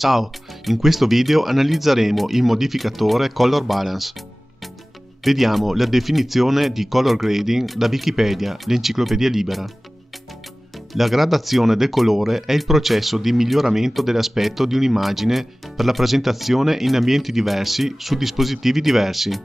Ciao, in questo video analizzeremo il modificatore Color Balance. Vediamo la definizione di color grading da Wikipedia, l'enciclopedia libera. La gradazione del colore è il processo di miglioramento dell'aspetto di un'immagine per la presentazione in ambienti diversi su dispositivi diversi.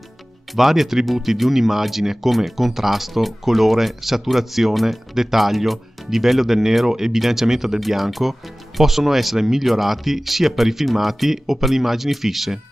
Vari attributi di un'immagine come contrasto, colore, saturazione, dettaglio, livello del nero e bilanciamento del bianco possono essere migliorati sia per i filmati o per le immagini fisse.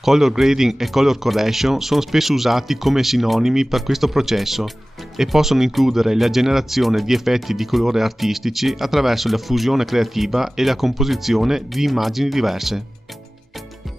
Color grading e color correction sono spesso usati come sinonimi per questo processo e possono includere la generazione di effetti di colore artistici attraverso la fusione creativa e la composizione di immagini diverse.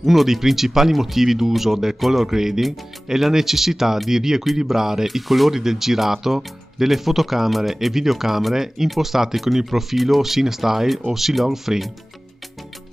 Uno dei principali motivi d'uso del color grading è la necessità di riequilibrare i colori del girato delle fotocamere e videocamere impostate con il profilo CineStyle o C-Log Free.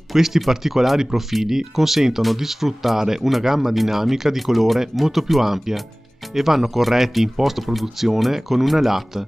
Questi particolari profili consentono di sfruttare una gamma dinamica di colore molto più ampia e vanno corretti in post-produzione con una LAT,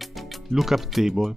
Lookup Table.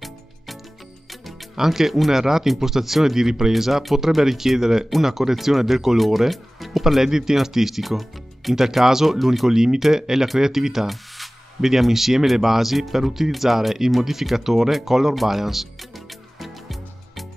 Anche una errata impostazione di ripresa potrebbe richiedere una correzione del colore o per l'editing artistico. In tal caso l'unico limite è la creatività. Vediamo insieme le basi per utilizzare il modificatore Color Balance.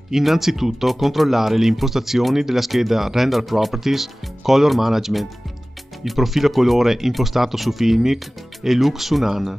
Innanzitutto controllare le impostazioni della scheda Render Properties Color Management, il profilo colore impostato su Filmic e Look su None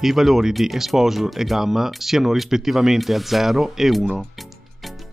e i valori di Exposure e Gamma siano rispettivamente a 0 e 1.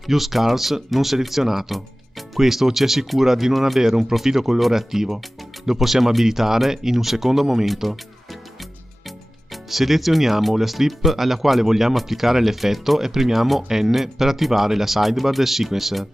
Use Cars non selezionato. Questo ci assicura di non avere un profilo colore attivo. Lo possiamo abilitare in un secondo momento. Selezioniamo la strip alla quale vogliamo applicare l'effetto e premiamo N per attivare la sidebar del sequencer.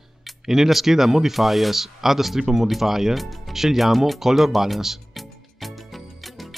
E nella scheda Modifiers Add Strip Modifier scegliamo Color Balance.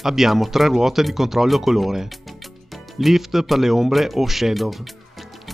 Abbiamo tre ruote di controllo colore, Lift per le ombre o Shadow,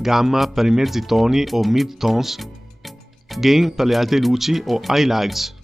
Gamma per i mezzi toni o Mid Tones, Gain per le alte luci o Highlights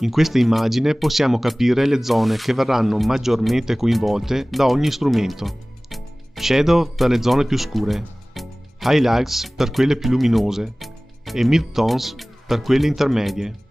in questa immagine possiamo capire le zone che verranno maggiormente coinvolte da ogni strumento. Shadow per le zone più scure, Highlights per quelle più luminose e Midtones per quelle intermedie.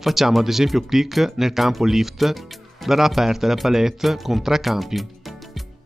Facciamo ad esempio clic nel campo Lift, verrà aperta la palette con tre campi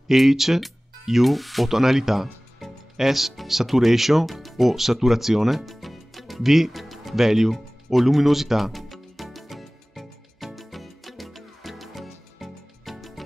H, U o tonalità, S Saturation o saturazione, V Value o luminosità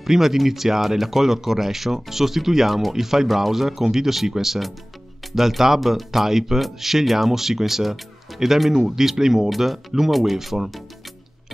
Prima di iniziare la color correction sostituiamo il file browser con video sequencer. Dal tab Type scegliamo Sequencer e dal menu Display Mode Luma Waveform.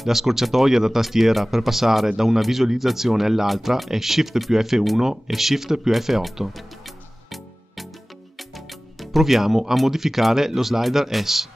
La scorciatoia da tastiera per passare da una visualizzazione all'altra è Shift più F1 e Shift più F8. Proviamo a modificare lo slider S.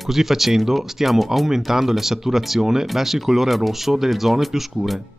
Così facendo stiamo aumentando la saturazione verso il colore rosso delle zone più scure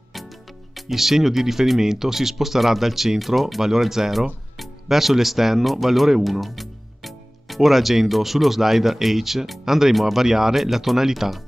il segno di riferimento si sposterà dal centro, valore 0, verso l'esterno, valore 1. Ora agendo sullo slider H andremo a variare la tonalità.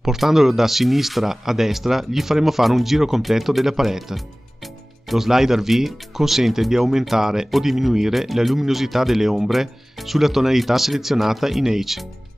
Portandolo da sinistra a destra gli faremo fare un giro completo della palette. Lo slider V consente di aumentare o diminuire la luminosità delle ombre sulla tonalità selezionata in H.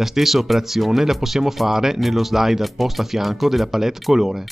La stessa operazione la possiamo fare nello slider posto a fianco della palette colore.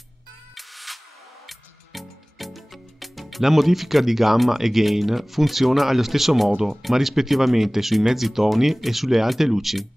La modifica di gamma e gain funziona allo stesso modo, ma rispettivamente sui mezzi toni e sulle alte luci.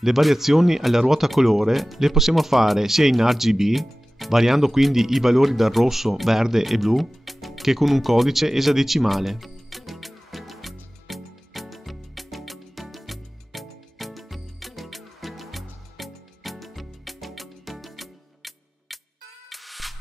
Le variazioni alla ruota colore le possiamo fare sia in RGB, variando quindi i valori dal rosso, verde e blu, che con un codice esadecimale.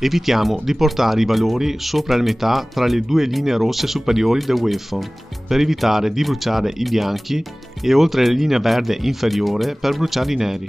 Evitiamo di portare i valori sopra la metà tra le due linee rosse superiori del waveform, per evitare di bruciare i bianchi e oltre la linea verde inferiore per bruciare i neri.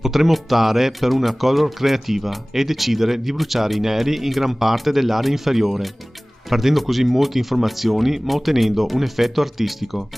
Potremmo optare per una color creativa e decidere di bruciare i neri in gran parte dell'area inferiore perdendo così molte informazioni ma ottenendo un effetto artistico.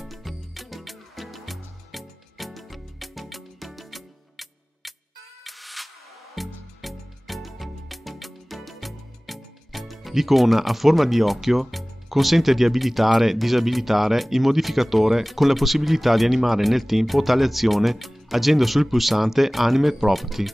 L'icona a forma di occhio consente di abilitare e disabilitare il modificatore con la possibilità di animare nel tempo tale azione agendo sul pulsante Animate Property.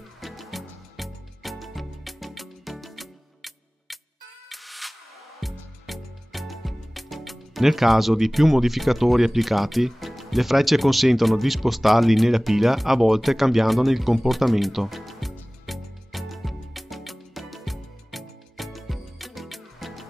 Nel caso di più modificatori applicati, le frecce consentono di spostarli nella pila a volte cambiandone il comportamento.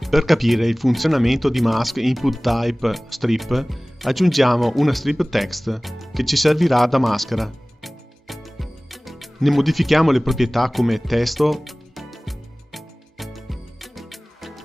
Per capire il funzionamento di Mask Input Type Strip, aggiungiamo una strip text che ci servirà da maschera. Ne modifichiamo le proprietà come testo,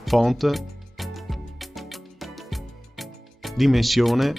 font, dimensione,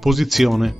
posizione.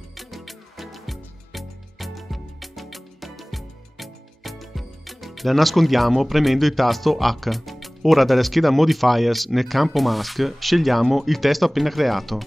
La nascondiamo premendo il tasto H. Ora dalla scheda Modifiers nel campo Mask scegliamo il testo appena creato.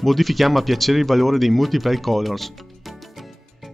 Modifichiamo a piacere il valore dei Multiply Colors.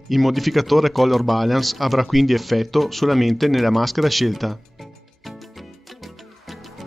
Il modificatore Color Balance avrà quindi effetto solamente nella maschera scelta.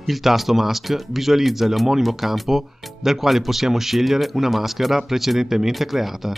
Il tasto Mask visualizza l'omonimo campo dal quale possiamo scegliere una maschera precedentemente creata.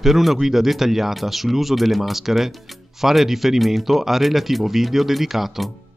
Per una guida dettagliata sull'uso delle maschere, fare riferimento al relativo video dedicato.